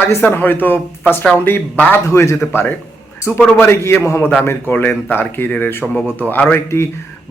পাকিস্তান হয়তো ফার্স্ট রাউন্ডেই বাদ হয়ে যেতে পারে। সুপার ওভারে গিয়ে মোহাম্মদ আমির করলেন তার কেরিয়ারের সম্ভবত আরও একটি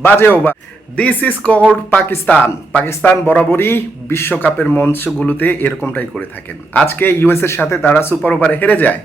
বাজে over this is called Pakistan. Pakistan বরাবরই বিশ্বকাপের মঞ্চগুলোতে এরকমটাই করে থাকেন। আজকে ইউএস এর সাথে তারা সুপার ওভারে হেরে যায়।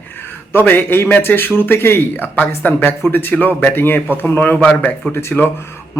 তবে এই ম্যাচে শুরু থেকেই পাকিস্তান ব্যাকফুটে ছিল। ব্যাটিংয়ে প্রথম নয় ওভার ব্যাকফুটে ছিল।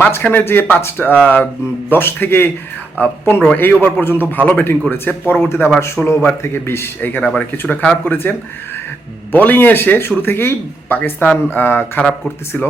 মাঝখানে যে পাঁচ দশ থেকে পনেরো, এই ওভার পর্যন্ত ভালো ব্যাটিং করেছে। পরবর্তীতে আবার ষোলো ওভার থেকে বিশ, এইখানে আবার কিছুটা খারাপ করেছেন বোলিংয়ে এসে শুরু থেকেই পাকিস্তান খারাপ করতেছিল।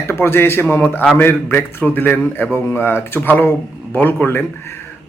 একটা পর্যায়ে এসে মোহাম্মদ আমের ব্রেক থ্রু দিলেন এবং কিছু ভালো বল করলেন।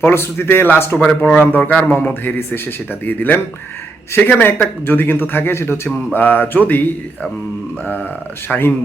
ফলশ্রুতিতে লাস্ট ওভারে পনেরো রান দরকার, মোহাম্মদ হেরিস এসে সেটা দিয়ে দিলেন। সেখানে একটা যদি কিন্তু থাকে, সেটা হচ্ছে যদি শাহিন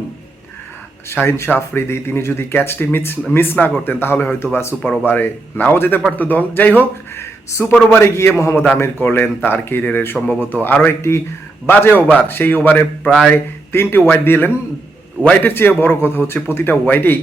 শাহিন শাহ আফ্রিদি, তিনি যদি ক্যাচটি মিস মিস না করতেন, তাহলে হয়তো বা সুপার ওভারে নাও যেতে পারতো দল। যাই হোক সুপার ওভারে গিয়ে মোহাম্মদ আমির করলেন তার কেরিয়ারের সম্ভবত আরও একটি বাজে ওভার সেই ওভারে প্রায় তিনটি ওয়াইড দিলেন। ওয়াইটের চেয়ে বড় কথা হচ্ছে, প্রতিটা ওয়াইডেই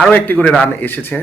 আরও একটি করে রান এসেছে।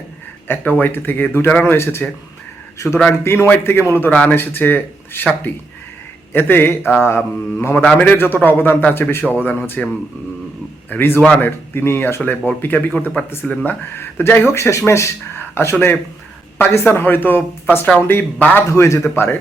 একটা ওয়াইট থেকে দুইটা রানও এসেছে। সুতরাং তিন ওয়াইড থেকে মূলত রান এসেছে সাতটি। এতে মোহাম্মদ আমিরের যতটা অবদান, তার চেয়ে বেশি অবদান হচ্ছে রিজওয়ানের। তিনি আসলে বল পিকাপি করতে পারতেছিলেন না। তো যাই হোক, শেষমেশ আসলে পাকিস্তান হয়তো ফার্স্ট রাউন্ডেই বাদ হয়ে যেতে পারে।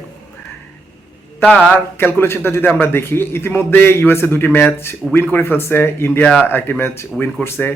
তার ক্যালকুলেশনটা যদি আমরা দেখি, ইতিমধ্যে ইউএসএ দুটি ম্যাচ উইন করে ফেলছে ইন্ডিয়া একটি ম্যাচ উইন করছে।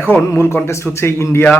এখন মূল কন্টেস্ট হচ্ছে ইন্ডিয়া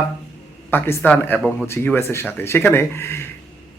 পাকিস্তান এবং হচ্ছে ইউএস এর সাথে। সেখানে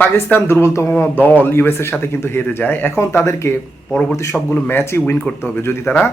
পাকিস্তান দুর্বলতম দল ইউএস এর সাথে কিন্তু হেরে যায়। এখন তাদেরকে পরবর্তী সবগুলো ম্যাচই উইন করতে হবে যদি তারা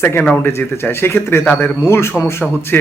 সেকেন্ড রাউন্ডে যেতে চায়। সেক্ষেত্রে তাদের মূল সমস্যা হচ্ছে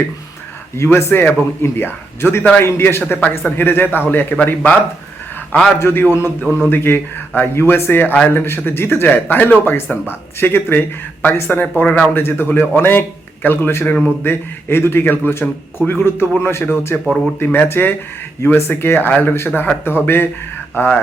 ইউএসএ এবং ইন্ডিয়া যদি তারা ইন্ডিয়ার সাথে পাকিস্তান হেরে যায়, তাহলে একেবারেই বাদ। আর যদি অন্য, অন্যদিকে ইউএসএ আয়ারল্যান্ডের সাথে জিতে যায়, তাহলেও পাকিস্তান বাদ। সেক্ষেত্রে পাকিস্তানের পরের রাউন্ডে যেতে হলে অনেক ক্যালকুলেশনের মধ্যে এই দুটি ক্যালকুলেশন খুবই গুরুত্বপূর্ণ। সেটা হচ্ছে পরবর্তী ম্যাচে ইউএসএকে আয়ারল্যান্ডের সাথে হারতে হবে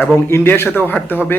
এবং ইন্ডিয়ার সাথেও হারতে হবে,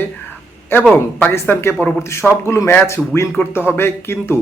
এবং পাকিস্তানকে পরবর্তী সবগুলো ম্যাচ উইন করতে হবে। কিন্তু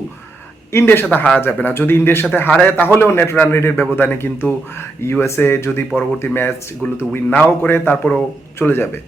ইন্ডিয়ার সাথে হারা যাবে না। যদি ইন্ডিয়ার সাথে হারে, তাহলেও নেট রান রেটের ব্যবধানে কিন্তু ইউএসএ যদি পরবর্তী ম্যাচগুলোতে উইন নাও করে, তারপরেও চলে যাবে।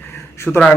সুতরাং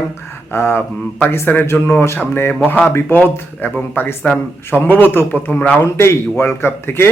পাকিস্তানের জন্য সামনে মহা বিপদ এবং পাকিস্তান সম্ভবত প্রথম রাউন্ডেই ওয়ার্ল্ড কাপ থেকে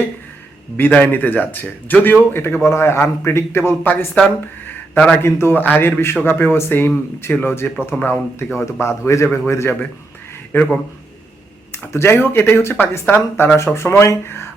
বিদায় নিতে যাচ্ছে। যদিও এটাকে বলা হয় আনপ্রেডিক্টেবল পাকিস্তান, তারা কিন্তু আগের বিশ্বকাপেও সেম ছিল যে প্রথম রাউন্ড থেকে হয়তো বাদ হয়ে যাবে হয়ে যাবে, এরকম। তো যাই হোক, এটাই হচ্ছে পাকিস্তান। তারা সবসময়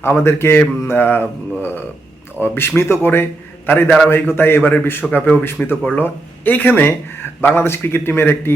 আমাদেরকে বিস্মিত করে, তারই ধারাবাহিকতায় এবারের বিশ্বকাপেও বিস্মিত করল। এইখানে বাংলাদেশ ক্রিকেট টিমের একটি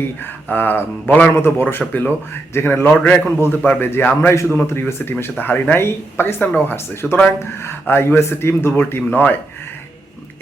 বলার মতো ভরসা পেল, যেখানে লর্ডরা এখন বলতে পারবে যে আমরাই শুধুমাত্র ইউএসএ টিমের সাথে হারি নাই, পাকিস্তানরাও হারছে। সুতরাং ইউএসএ টিম দুর্বল টিম নয়।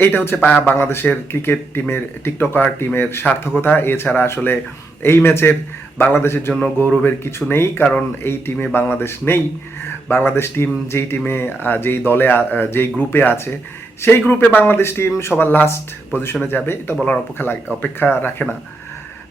এইটা হচ্ছে বাংলাদেশের ক্রিকেট টিমের টিকটকার টিমের সার্থকতা। এছাড়া আসলে এই ম্যাচের বাংলাদেশের জন্য গৌরবের কিছু নেই, কারণ এই টিমে বাংলাদেশ নেই। বাংলাদেশ টিম যেই টিমে যেই দলে যেই গ্রুপে আছে সেই গ্রুপে বাংলাদেশ টিম সবার লাস্ট পজিশনে যাবে, এটা বলার অপেক্ষা অপেক্ষা রাখে না।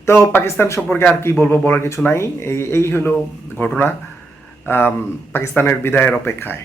তো পাকিস্তান সম্পর্কে আর কি বলব বলার কিছু নাই, এই এই হলো ঘটনা পাকিস্তানের বিদায়ের অপেক্ষায়।